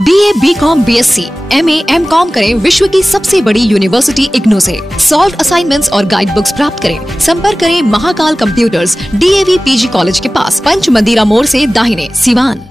B A B com B S C M A M com करें विश्व की सबसे बड़ी यूनिवर्सिटी इग्नो से। सॉल्व असाइनमेंट्स और गाइड बुक्स प्राप्त करें। संपर्क करें Mahakal computers DAV PG college के पास। पंच मंदिरा मोड़ से दाहिने, सिवान।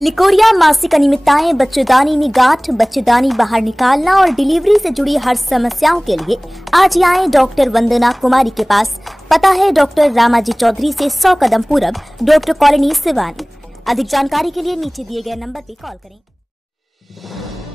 निकोरिया मासिक अनियमितताएँ, बच्चेदानी में गांठ, बच्चेदानी बाहर निकालना और डिलीवरी से जुड़ी हर समस्याओं के लिए आज ही आए डॉक्टर वंदना कुमारी के पास। पता है डॉक्टर रामाजी चौधरी से 100 कदम पूरब, डॉक्टर कॉलोनी सिवानी। अधिक जानकारी के लिए नीचे दिए गए नंबर पर कॉल करें।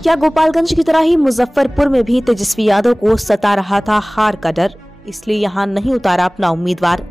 क्या गोपालगंज की तरह ही मुजफ्फरपुर में भी तेजस्वी यादव को सता रहा था हार का डर? इसलिए यहाँ नहीं उतारा अपना उम्मीदवार।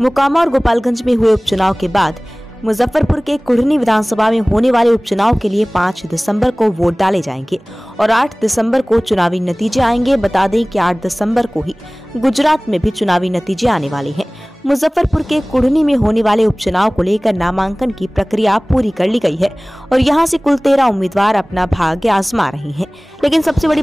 मुकामा और गोपालगंज में हुए उपचुनाव के बाद मुजफ्फरपुर के कुढ़नी विधानसभा में होने वाले उपचुनाव के लिए 5 दिसंबर को वोट डाले जाएँगे और 8 दिसंबर को चुनावी नतीजे आएँगे। बता दें कि 8 दिसंबर को ही गुजरात में भी चुनावी नतीजे आने वाले हैं। मुजफ्फरपुर के कुढ़नी में होने वाले उपचुनाव को लेकर नामांकन की प्रक्रिया पूरी कर ली गई है और यहाँ से कुल तेरह उम्मीदवार अपना भाग्य आजमा रहे हैं। लेकिन सबसे बड़ी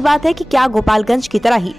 बात है कि क्या गोपालगंज की तरह ही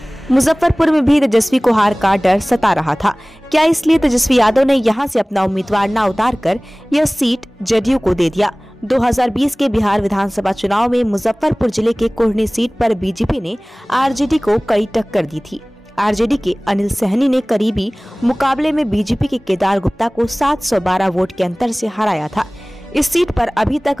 मुजफ्फरपुर में भी तेजस्वी को हार का डर सता रहा था। क्या इसलिए तेजस्वी यादव ने यहाँ से अपना उम्मीदवार न उतार कर यह सीट जेडीयू को दे दिया? 2020 के बिहार विधानसभा चुनाव में मुजफ्फरपुर ज़िले के कुर्नी सीट पर बीजेपी ने आरजेडी को कड़ी टक्कर दी थी। आरजेडी के अनिल सहनी ने करीबी मुकाबले में बीजेपी के केदार गुप्ता को 712 वोट के अंतर से हराया था। इस सीट पर अभी तक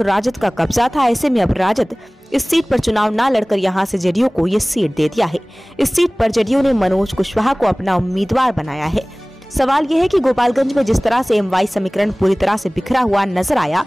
राजद का कब्जा था। ऐसे में अब राजद इस सीट पर चुनाव न लड़कर यहाँ से जेडीयू को ये सीट दे दिया है। इस सीट पर जेडीयू ने मनोज कुशवाहा को अपना उम्मीदवार बनाया है। सवाल यह है कि गोपालगंज में जिस तरह से एमवाई समीकरण पूरी तरह से बिखरा हुआ नज़र आया,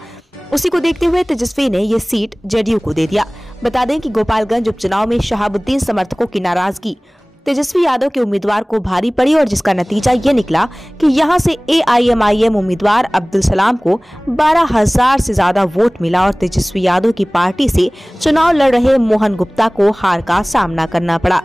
उसी को देखते हुए तेजस्वी ने ये सीट जेडीयू को दे दिया। बता दें कि गोपालगंज उपचुनाव में शहाबुद्दीन समर्थकों की नाराज़गी तेजस्वी यादव के उम्मीदवार को भारी पड़ी और जिसका नतीजा ये निकला कि यहाँ से एआईएमआईएम उम्मीदवार अब्दुल सलाम को बारह हज़ार से ज़्यादा वोट मिला और तेजस्वी यादव की पार्टी से चुनाव लड़ रहे मोहन गुप्ता को हार का सामना करना पड़ा।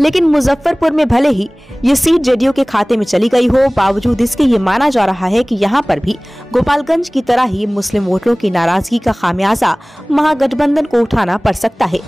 लेकिन मुजफ्फरपुर में भले ही ये सीट जेडीयू के खाते में चली गई हो, बावजूद इसके ये माना जा रहा है कि यहाँ पर भी गोपालगंज की तरह ही मुस्लिम वोटरों की नाराज़गी का खामियाजा महागठबंधन को उठाना पड़ सकता है।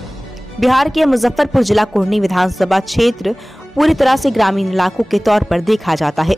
बिहार के मुजफ्फरपुर जिला कुर्नी विधानसभा क्षेत्र पूरी तरह से ग्रामीण इलाकों के तौर पर देखा जाता है।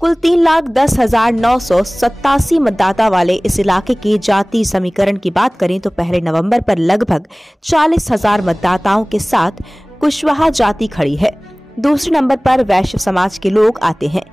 कुल तीन लाख दस हज़ार नौ सौ सत्तासी मतदाता वाले इस इलाके के जाति समीकरण की बात करें तो पहले नवंबर पर लगभग चालीस हज़ार मतदाताओं के साथ कुशवाहा जाति खड़ी है। दूसरे नंबर पर वैश्य समाज के लोग आते हैं,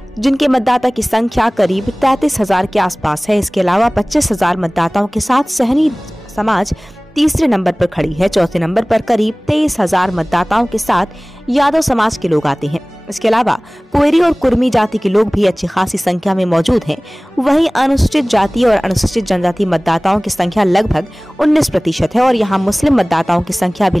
जिनके मतदाता की संख्या करीब तैतीस हज़ार के आसपास है। इसके अलावा पच्चीस हज़ार मतदाताओं के साथ सहनी समाज तीसरे नंबर पर खड़ी है। चौथे नंबर पर करीब तेईस हज़ार मतदाताओं के साथ यादव समाज के लोग आते हैं। इसके अलावा कोयरी और कुर्मी जाति के लोग भी अच्छी खासी संख्या में मौजूद हैं। वहीं अनुसूचित जाति और अनुसूचित जनजाति मतदाताओं की संख्या लगभग 19 प्रतिशत है और यहाँ मुस्लिम मतदाताओं की संख्या भी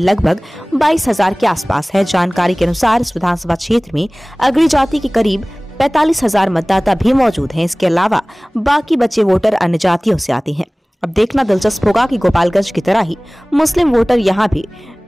लगभग बाईस हज़ार के आसपास है। जानकारी के अनुसार इस विधानसभा क्षेत्र में अग्री जाति के करीब पैतालीस हज़ार मतदाता भी मौजूद हैं। इसके अलावा बाकी बचे वोटर अन्य जातियों से आते हैं। अब देखना दिलचस्प होगा कि गोपालगंज की तरह ही मुस्लिम वोटर यहाँ भी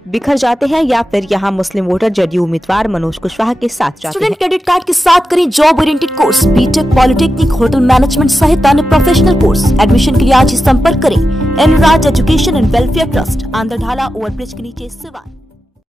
बिखर जाते हैं या फिर यहाँ मुस्लिम वोटर जदयू उम्मीदवार मनोज कुशवाहा के साथ जाते स्टूडेंट क्रेडिट कार्ड के साथ करें job oriented course B Tech polytechnic hotel management सहित अन्य प्रोफेशनल कोर्स एडमिशन के लिए आज ही संपर्क करें। Enraj education and welfare trust Andhradhala overbridge के नीचे सिवान।